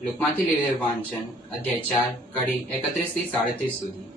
લોકમાંથી લીધેલ વાંચન, અધ્યાય ચાર, કડી એકત્રીસથી સાડત્રીસ સુધી.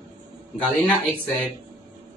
ગાલીના એક શહેર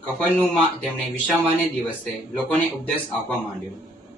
કફનુમાં તેમણે વિશામાને દિવસે લોકોને ઉપદેશ આપવા માંડ્યો.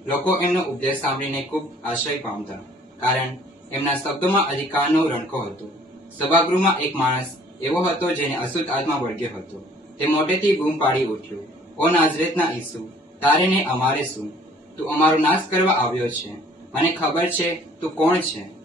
લોકો એમનો ઉપદેશ સાંભળીને ખૂબ આશ્રય પામતા, કારણ એમના શબ્દોમાં અધિકારનો રણકો હતો. સભાગૃહમાં એક માણસ એવો હતો જેને અશુદ્ધ આત્મા વળગ્યો હતો. તે મોટેથી બૂમ પાડી ઉઠ્યો. ઓ નાઝરેતના ઈસુ, તારે ને અમારે શું? તું અમારો નાશ કરવા આવ્યો છે. મને ખબર છે તું કોણ છે.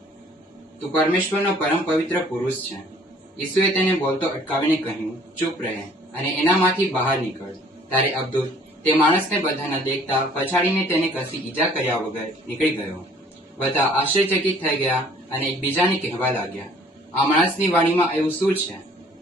તું પરમેશ્વરનો પરમ પવિત્ર પુરુષ છે. ઈસુએ તેને બોલતો અટકાવીને કહ્યું, ચૂપ રહે અને એનામાંથી બહાર નીકળ. તારે અબ્દુલ તે માણસને બધાને દેખતા પછાડીને તેને કશી ઈજા કર્યા વગર નીકળી ગયો. બધા આશ્ચર્યચકિત થઈ ગયા અને એકબીજાને કહેવા લાગ્યા, આ માણસની વાણીમાં એવું શું છે?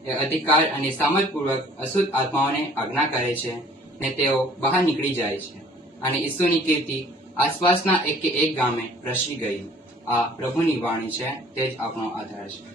એ અધિકાર અને સામજપૂર્વક અશુદ્ધ આત્માઓને આજ્ઞા કરે છે ને તેઓ બહાર નીકળી જાય છે. અને ઈસુની કીર્તિ આસપાસના એક કે એક ગામે પ્રસરી ગઈ. આ પ્રભુની વાણી છે, તે જ આપણો આધાર છે.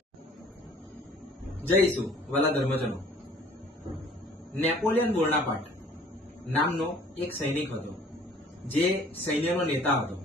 જઈશું વાલા ધર્મજનો. નેપોલિયન બોર્નાપાટ નામનો એક સૈનિક હતો, જે સૈન્યનો નેતા હતો.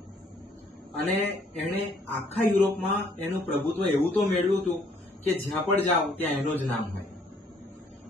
અને એણે આખા યુરોપમાં એનું પ્રભુત્વ એવું તો મેળવ્યું હતું કે જ્યાં પણ જાઓ, ત્યાં એનું જ નામ હોય.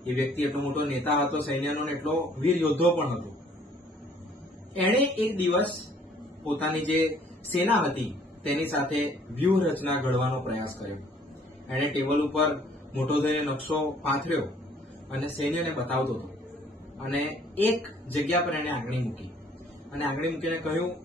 એ વ્યક્તિ એટલો મોટો નેતા હતો, સૈન્યનો એટલો વીર યોદ્ધો પણ હતો. એણે એક દિવસ પોતાની જે સેના હતી તેની સાથે વ્યૂહ રચના ઘડવાનો પ્રયાસ કર્યો. એણે ટેબલ ઉપર મોટો થઈને નકશો પાથર્યો અને સૈન્યને બતાવતો હતો. અને એક જગ્યા પર એણે આંગળી મૂકી. અને આંગળી મૂકીને કહ્યું,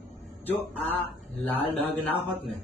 જો આ લાલ ડાઘ ના હોત ને,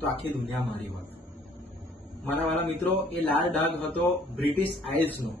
તો આખી દુનિયા મારી હોત. મારા વાળા મિત્રો, એ લાલ ડાઘ હતો બ્રિટિશ આઇલ્સનો.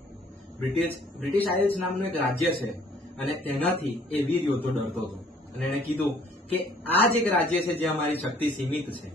બ્રિટિશ બ્રિટિશ આઇલ્સ નામનું એક રાજ્ય છે અને તેનાથી એ વીર યોદ્ધો ડરતો હતો. અને એણે કીધું કે આ જ એક રાજ્ય છે જ્યાં મારી શક્તિ સીમિત છે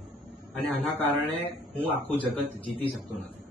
અને આના કારણે હું આખું જગત જીતી શકતો નથી.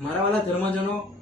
મારા વાલા ધર્મજનો,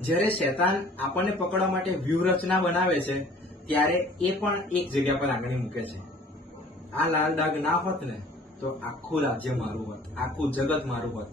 જ્યારે શેતાન આપણને પકડવા માટે વ્યૂહરચના બનાવે છે, ત્યારે એ પણ એક જગ્યા પર આંગળી મૂકે છે. આ લાલ ડાઘ ના હોત ને, તો આખું રાજ્ય મારું હોત, આખું જગત મારું હોત.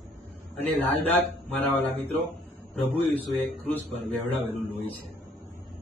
અને લાલ ડાઘ, મારા વાલા મિત્રો, પ્રભુ ઈસુએ ક્રૂસ પર વેવડાવેલું લોહી છે.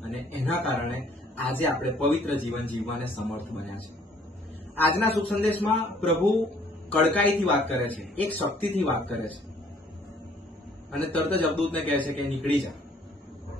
અને એના કારણે આજે આપણે પવિત્ર જીવન જીવવાને સમર્થ બન્યા છે આજના શુભ સંદેશમાં પ્રભુ કડકાઈથી વાત કરે છે, એક શક્તિથી વાત કરે છે. અને તરત જ અબદૂતને કહે છે કે નીકળી જા.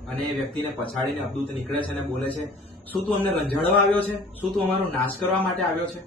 અને એ વ્યક્તિને પછાડીને અબદૂત નીકળે છે અને બોલે છે, શું તું અમને રંજાડવા આવ્યો છે? શું તું અમારો નાશ કરવા માટે આવ્યો છે?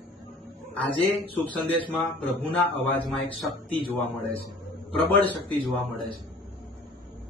આજે શુભ સંદેશમાં પ્રભુના અવાજમાં એક શક્તિ જોવા મળે છે, પ્રબળ શક્તિ જોવા મળે છે.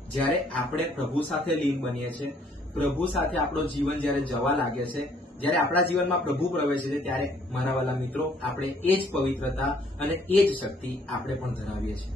જ્યારે આપણે પ્રભુ સાથે લીન બનીએ છીએ પ્રભુ સાથે આપણો જીવન જ્યારે જવા લાગે છે, જ્યારે આપણા જીવનમાં પ્રભુ પ્રવેશે છે, ત્યારે મારા વાલા મિત્રો, આપણે એ જ પવિત્રતા અને એ જ શક્તિ આપણે પણ ધરાવીએ છીએ.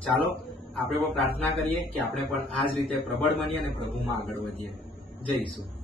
ચાલો, આપણે પણ પ્રાર્થના કરીએ કે આપણે પણ આ જ રીતે પ્રબળ બનીએ અને પ્રભુમાં આગળ વધીએ. જય ઈસુ.